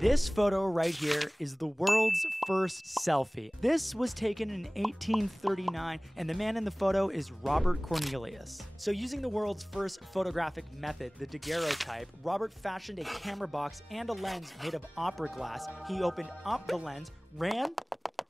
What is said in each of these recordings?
This photo right here is the world's first selfie. This was taken in 1839, and the man in the photo is Robert Cornelius. So, using the world's first photographic method, the daguerreotype, Robert fashioned a camera box and a lens made of opera glass. He opened up the lens, ran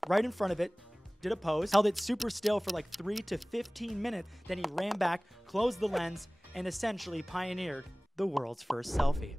right in front of it, did a pose, held it super still for like 3 to 15 minutes, then he ran back, closed the lens, and essentially pioneered the world's first selfie.